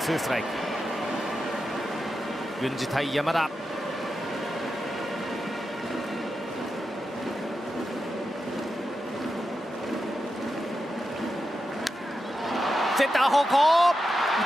ツーストライク。郡司対山田。センター方向。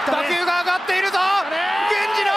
打球が上がっているぞ。源氏の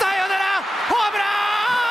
さよならホームラ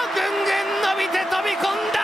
ン。ぐんぐん伸びて飛び込んだ。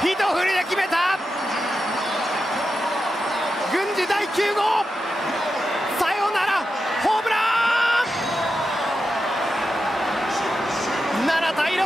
一振りで決めた郡司第9号。さよならホームラン。7対6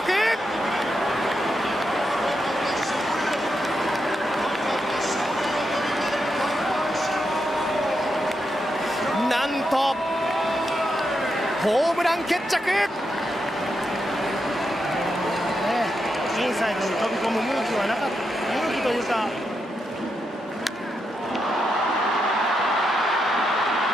なんとホームラン決着。インサイドに飛び込むムーキ